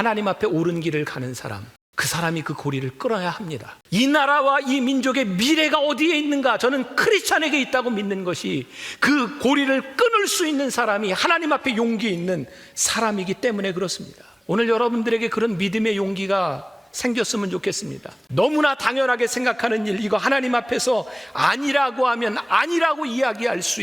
하나님 앞에 옳은 길을 가는 사람, 그 사람이 그 고리를 끌어야 합니다. 이 나라와 이 민족의 미래가 어디에 있는가? 저는 크리스찬에게 있다고 믿는 것이 그 고리를 끊을 수 있는 사람이 하나님 앞에 용기 있는 사람이기 때문에 그렇습니다. 오늘 여러분들에게 그런 믿음의 용기가 생겼으면 좋겠습니다. 너무나 당연하게 생각하는 일, 이거 하나님 앞에서 아니라고 하면 아니라고 이야기할 수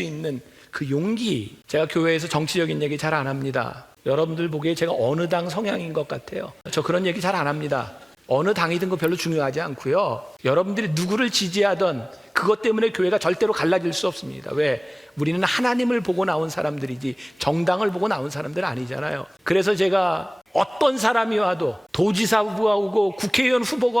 있는 그 용기. 제가 교회에서 정치적인 얘기 잘 안 합니다. 여러분들 보기에 제가 어느 당 성향인 것 같아요. 저 그런 얘기 잘 안 합니다. 어느 당이든 그 별로 중요하지 않고요. 여러분들이 누구를 지지하던 그것 때문에 교회가 절대로 갈라질 수 없습니다. 왜? 우리는 하나님을 보고 나온 사람들이지 정당을 보고 나온 사람들 아니잖아요. 그래서 제가 어떤 사람이 와도 도지사 후보가 오고 국회의원 후보가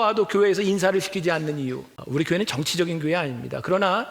와도 교회에서 인사를 시키지 않는 이유. 우리 교회는 정치적인 교회 아닙니다. 그러나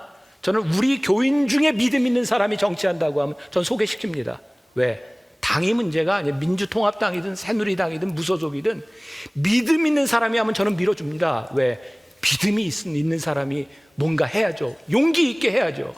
저는 우리 교인 중에 믿음 있는 사람이 정치한다고 하면 전 소개시킵니다. 왜? 당이 문제가 아니에요. 민주통합당이든 새누리당이든 무소속이든 믿음 있는 사람이 하면 저는 밀어줍니다. 왜? 믿음이 있- 있는 사람이 뭔가 해야죠. 용기 있게 해야죠.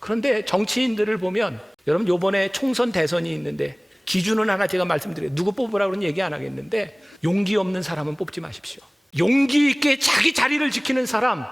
그런데 정치인들을 보면 여러분 요번에 총선 대선이 있는데 기준은 하나 제가 말씀드려요. 누구 뽑으라 그런 얘기 안 하겠는데 용기 없는 사람은 뽑지 마십시오. 용기 있게 자기 자리를 지키는 사람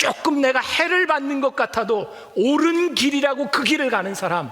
조금 내가 해를 받는 것 같아도 옳은 길이라고 그 길을 가는 사람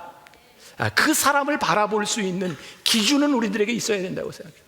아, 그 사람을 바라볼 수 있는 기준은 우리들에게 있어야 된다고 생각해요.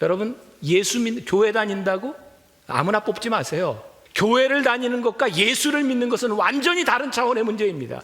여러분, 예수 믿, 교회 다닌다고 아무나 뽑지 마세요. 교회를 다니는 것과 예수를 믿는 것은 완전히 다른 차원의 문제입니다.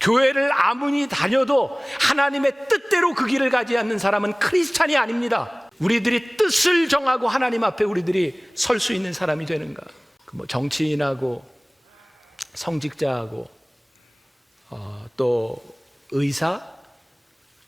교회를 아무리 다녀도 하나님의 뜻대로 그 길을 가지 않는 사람은 크리스찬이 아닙니다. 우리들이 뜻을 정하고 하나님 앞에 우리들이 설 수 있는 사람이 되는가? 그뭐 정치인하고 성직자하고 어, 또 의사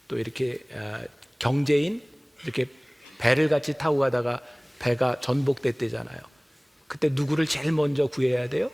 또 이렇게 아, 경제인 이렇게 배를 같이 타고 가다가 배가 전복됐대잖아요. 그때 누구를 제일 먼저 구해야 돼요?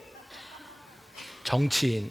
정치인.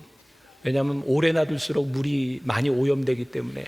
왜냐하면 오래 놔둘수록 물이 많이 오염되기 때문에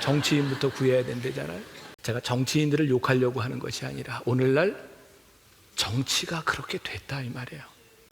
정치인부터 구해야 된대잖아요. 제가 정치인들을 욕하려고 하는 것이 아니라 오늘날 정치가 그렇게 됐다 이 말이에요.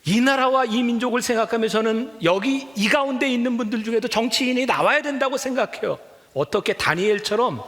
이 나라와 이 민족을 생각하면 저는 여기 이 가운데 있는 분들 중에도 정치인이 나와야 된다고 생각해요. 어떻게 다니엘처럼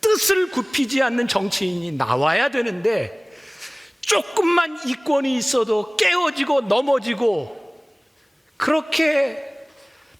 뜻을 굽히지 않는 정치인이 나와야 되는데 조금만 이권이 있어도 깨어지고 넘어지고 그렇게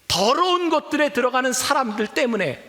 더러운 것들에 들어가는 사람들 때문에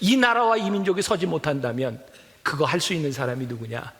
이 나라와 이 민족이 서지 못한다면 그거 할 수 있는 사람이 누구냐?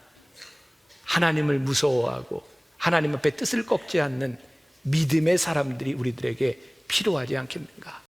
하나님을 무서워하고 하나님 앞에 뜻을 꺾지 않는 믿음의 사람들이 우리들에게 필요하지 않겠는가?